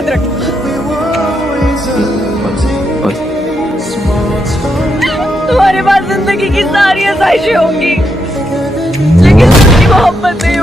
याद रख। तुम्हारे पास ज़िंदगी की सारी आसाइशें होंगी। लेकिन मोहब्बत नहीं